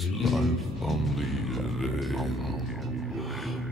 this life on the today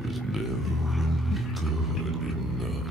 was never good enough.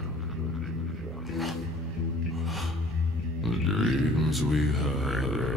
The dreams we had.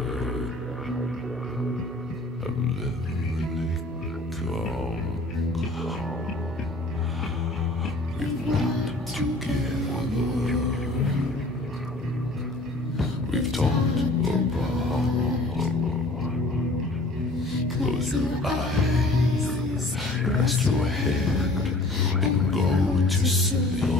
go ahead and go to sleep.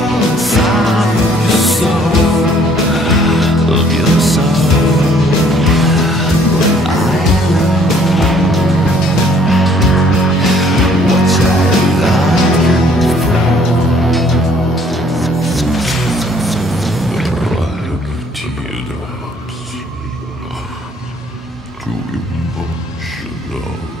Oh.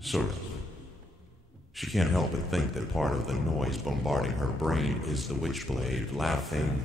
Sort of. She can't help but think that part of the noise bombarding her brain is the Witchblade laughing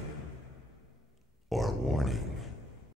or warning.